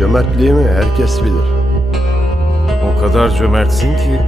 Cömertliğimi herkes bilir. O kadar cömertsin ki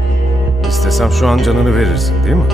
istesem şu an canını verirsin değil mi?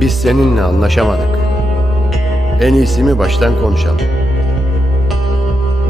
Biz seninle anlaşamadık. En iyisi mi baştan konuşalım.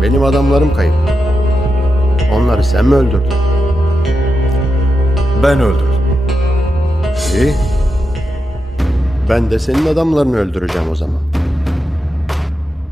Benim adamlarım kayıp. Onları sen mi öldürdün? Ben öldürdüm. İyi. Ben de senin adamlarını öldüreceğim o zaman.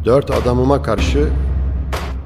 Dört adamıma karşı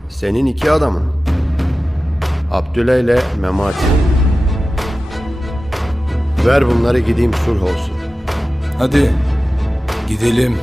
senin iki adamın. Abdüle ile Memati. Ver bunları gideyim sulh olsun. Hadi gidelim.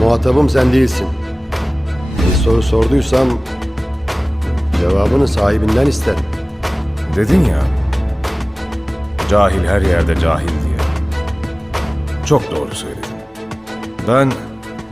Muhatabım sen değilsin. Bir soru sorduysam cevabını sahibinden isterim. Dedin ya. Cahil her yerde cahil diye. Çok doğru söyledin. Ben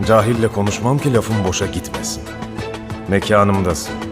cahille konuşmam ki lafım boşa gitmesin. Mekanımdasın.